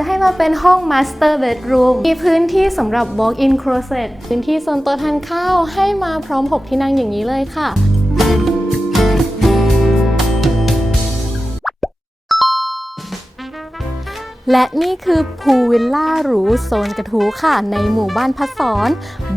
จะให้มาเป็นห้อง Master Bedroom มีพื้นที่สำหรับ Walk-in Closet พื้นที่โซนโต๊ะทานข้าวให้มาพร้อม 6 ที่นั่งอย่างนี้เลยค่ะและนี่คือพูวิลล่าหรูโซนกระทูค่ะ ในหมู่บ้านพัดสอน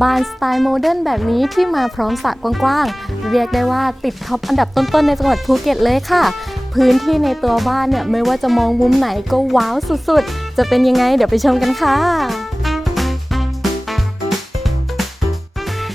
บ้านสไตล์โมเดิร์นแบบนี้ที่มาพร้อมสระกว้างๆ เรียกได้ว่าติดท็อปอันดับต้นๆ ในจังหวัดภูเก็ตเลยค่ะ พื้นที่ในตัวบ้านเนี่ยไม่ว่าจะมองมุมไหนก็ว้าวสุดๆ จะเป็นยังไงเดี๋ยวไปชมกันค่ะ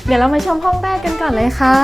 เดี๋ยวเรามาชมห้องแรกกันก่อนเลยค่ะ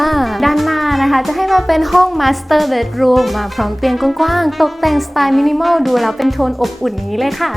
ด้านหน้านะคะจะให้มาเป็นห้อง Master Bedroom มาพร้อมเตียงกว้างๆ ตกแต่งสไตล์มินิมอลดูแล้วเป็นโทนอบอุ่นอย่างนี้เลยค่ะ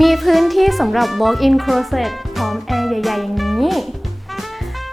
มีพื้นที่สำหรับ Walk-in Closet พร้อมแอร์ใหญ่ๆอย่างนี้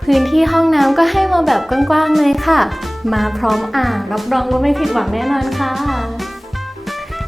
พื้นที่ห้องน้ำก็ให้มาแบบกว้างๆเลยค่ะ มาพร้อมอ่างรับรองว่าไม่ผิดหวังแน่นอนค่ะ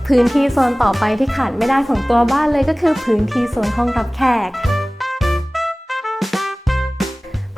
พื้นที่โซนต่อไปที่ขาดไม่ได้ของตัวบ้านเลยก็คือพื้นที่โซนห้องรับแขก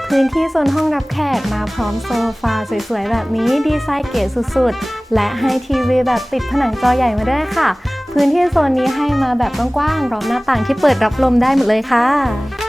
พื้นที่โซนห้องรับแขกมาพร้อมโซฟาสวยๆแบบนี้ดีไซน์เก๋สุดๆ และให้ทีวีแบบติดผนังจอใหญ่มาด้วยค่ะ พื้นที่โซนนี้ให้มาแบบกว้างๆรอบหน้าต่างที่เปิดรับลมได้หมดเลยค่ะ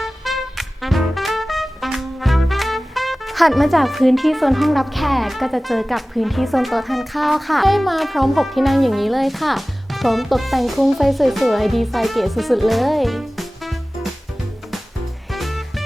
ถัดมาจากพื้นที่โซนห้องรับแขก ก็จะเจอกับพื้นที่โซนโต๊ะทานข้าวค่ะให้มาพร้อม6ที่นั่งอย่างนี้เลยค่ะ พร้อมตกแต่งโครงไฟสวยๆ ดีไซน์เก๋สุดๆ เลย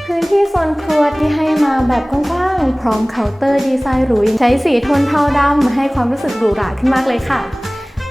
พื้นที่โซนครัวที่ให้มาแบบกว้างๆ พร้อมเคาน์เตอร์ดีไซน์หรูใช้สีโทนเทาดำให้ความรู้สึกหรูหราขึ้นมากเลยค่ะ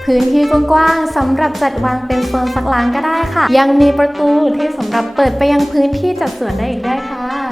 พื้นที่กว้างๆสำหรับจัดวางเป็นโซนซักล้างก็ได้ค่ะ ยังมีประตูที่สำหรับเปิดไปยังพื้นที่จัดสวนได้อีกด้วยค่ะ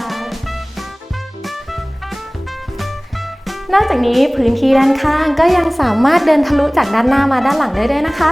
นอกจากนี้พื้นที่ด้านข้างก็ยังสามารถเดินทะลุจากด้านหน้ามาด้านหลังได้ด้วยนะคะ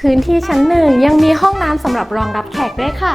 พื้นที่ชั้นหนึ่งยังมีห้องน้ำสำหรับรองรับแขกด้วยค่ะ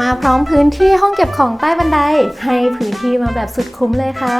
มาพร้อมพื้นที่ห้องเก็บของใต้บันได ให้พื้นที่มาแบบสุดคุ้มเลยค่ะ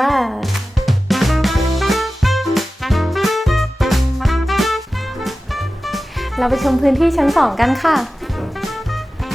เราไปชมพื้นที่ชั้น 2 กันค่ะ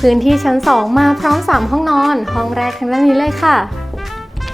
พื้นที่ชั้น 2 มาพร้อม 3 ห้องนอน ห้องแรกทางด้านนี้เลยค่ะ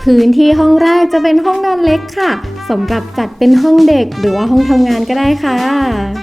พื้นที่ห้องแรกจะเป็นห้องนอนเล็กค่ะสำหรับจัดเป็นห้องเด็กหรือว่าห้องทำงานก็ได้ค่ะ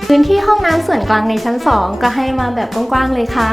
พื้นที่ห้องน้ำส่วนกลางในชั้น 2 ก็ให้มาแบบกว้างๆเลยค่ะ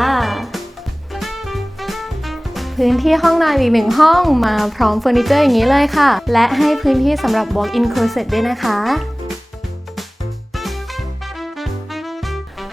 พื้นที่ห้องนอนอีกหนึ่งห้องมาพร้อมเฟอร์นิเจอร์อย่างนี้เลยค่ะ และให้พื้นที่สำหรับ walk-in closet ด้วยนะคะ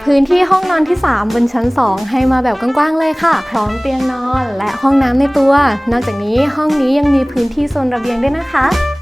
พื้นที่ห้องนอนที่ 3 บนชั้น 2 ให้มาแบบกว้างๆเลยค่ะ พร้อมเตียงนอนและห้องน้ำในตัว นอกจากนี้ห้องนี้ยังมีพื้นที่โซนระเบียงด้วยนะคะ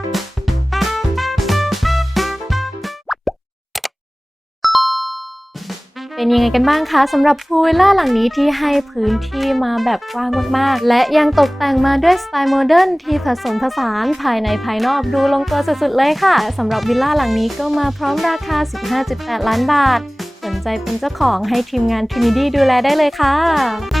เป็นยังไงกันบ้างคะสำหรับพูลวิลล่าหลังนี้ที่ให้พื้นที่มาแบบกว้างมากๆ และยังตกแต่งมาด้วยสไตล์โมเดิร์นที่ผสมผสานภายในภายนอกดูลงตัวสุดๆเลยค่ะสำหรับวิลล่าหลังนี้ก็มาพร้อมราคา 15.8 ล้านบาท สนใจเป็นเจ้าของให้ทีมงาน Trinity ดูแลได้เลยค่ะ